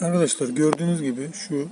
Arkadaşlar gördüğünüz gibi şu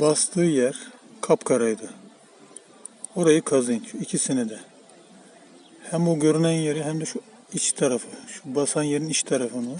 bastığı yer kapkaraydı. Orayı kazıyın. Şu ikisini de. Hem o görünen yeri hem de şu iç tarafı. Şu basan yerin iç tarafını.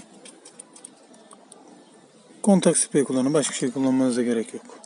Kontak sprey kullanın. Başka şey kullanmanıza gerek yok.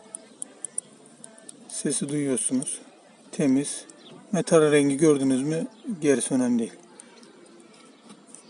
Sesi duyuyorsunuz. Temiz. Metal rengi gördünüz mü gerisi önemli değil.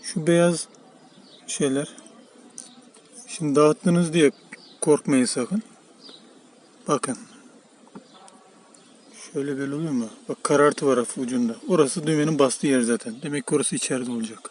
Şu beyaz şeyler Şimdi dağıttınız diye korkmayın sakın. Bakın. Şöyle böyle oluyor mu? Bak karartı var hafif ucunda. Orası düğmenin bastığı yer zaten. Demek ki orası içeride olacak.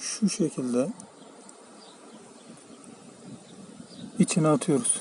Şu, şekilde içine atıyoruz.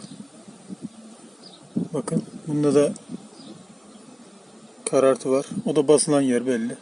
Bakın bunda da karartı var. O da basılan yer belli.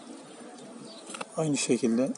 Aynı şekilde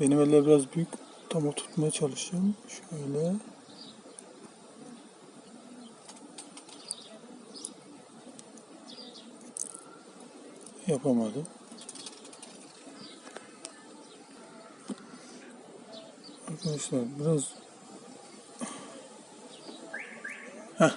benim eller biraz büyük. Tam oturtmaya çalışacağım. Şöyle. Yapamadım. Arkadaşlar biraz Heh.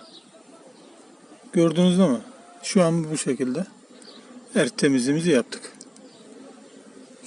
Gördünüz mi? Şu an bu şekilde. Her temizliğimizi yaptık.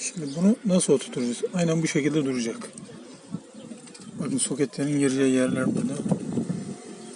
Şimdi bunu nasıl oturtacağız? Aynen bu şekilde duracak. Bakın soketlerin gireceği yerler burada.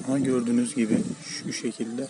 Ama gördüğünüz gibi şu şekilde.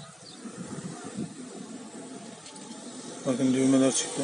Bakın düğmeler çıktı.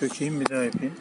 Sökeyim bir daha yapayım.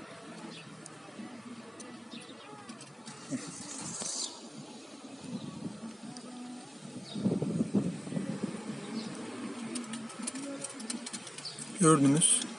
Gördünüz.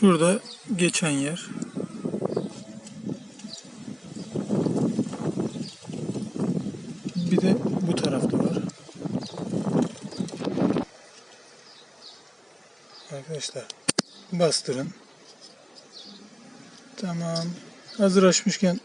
Şurada geçen yer. Bir de bu tarafta var. Arkadaşlar bastırın. Tamam. Hazır açmışken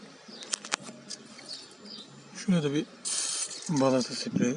şurada bir balata spreyi.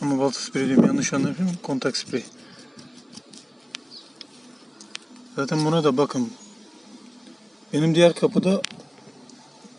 Ama balata spreyi diyorum yanlış anlamışım. Kontak spreyi. Zaten buna da bakın. Benim diğer kapıda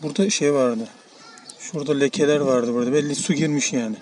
burada şey vardı. Şurada lekeler vardı burada. Belli su girmiş yani.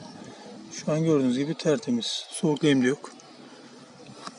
Şu an gördüğünüz gibi tertemiz. Soğuk lehim de yok.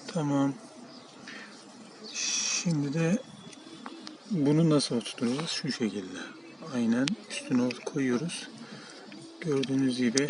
Tamam. Şimdi de bunu nasıl oturtacağız? Şu şekilde. Aynen üstüne koyuyoruz. Gördüğünüz gibi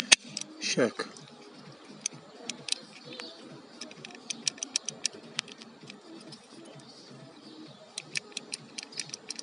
şak.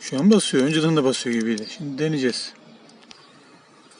Şu an basıyor. Önceden de basıyor gibiydi. Şimdi deneyeceğiz.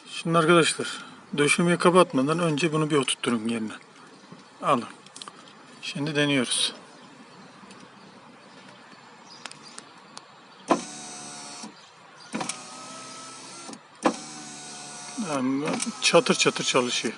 Şimdi arkadaşlar döşemeyi kapatmadan önce bunu bir oturtturun yerine. Alın. Şimdi deniyoruz. Yani çatır çatır çalışıyor.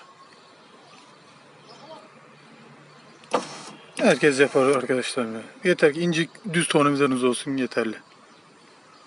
Herkes yapar arkadaşlar. Yeter ki incik düz tonumuzlarınız olsun yeterli.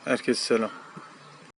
Herkese selam.